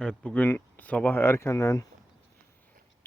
Evet bugün sabah erkenden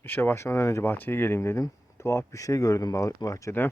işe başlamadan önce bahçeye geleyim dedim. Tuhaf bir şey gördüm bah- bahçede.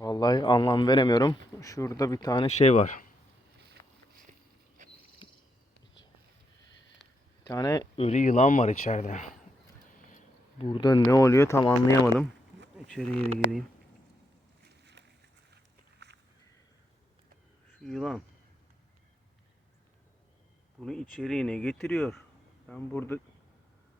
Vallahi anlam veremiyorum. Şurada bir tane şey var. Bir tane ölü yılan var içeride. Burada ne oluyor tam anlayamadım. İçeriye bir gireyim. Şu yılan. Bunu içeriye ne getiriyor? Ben burada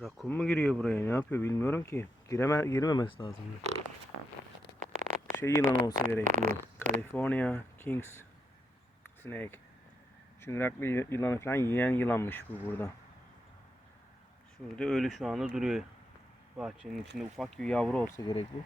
rakun mu giriyor buraya? Ne yapıyor bilmiyorum ki. Gireme girmemesi lazım. Şey yılan olsa gerek. California Kings Snake. Çıngıraklı yı- yılanı falan yiyen yılanmış bu burada. Şurada ölü şu anda duruyor. Bahçenin içinde ufak bir yavru olsa gerek bu.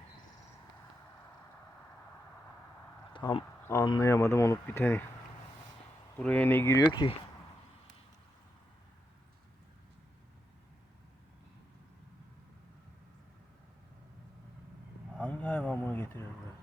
Tam anlayamadım olup biteni. Buraya ne giriyor ki? Hangi hayvan bunu getiriyor buraya?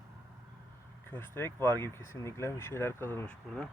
Köstebek var gibi kesinlikle bir şeyler kazılmış burada.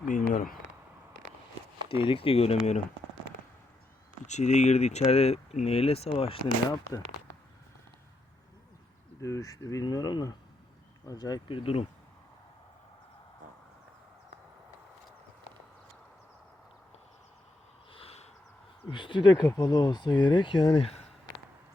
Bilmiyorum. Delik de göremiyorum. İçeriye girdi. içeride neyle savaştı? Ne yaptı? Dövüştü bilmiyorum da. Acayip bir durum. Üstü de kapalı olsa gerek yani.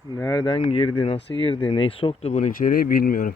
Nereden girdi, nasıl girdi, ne soktu bunu içeriye bilmiyorum.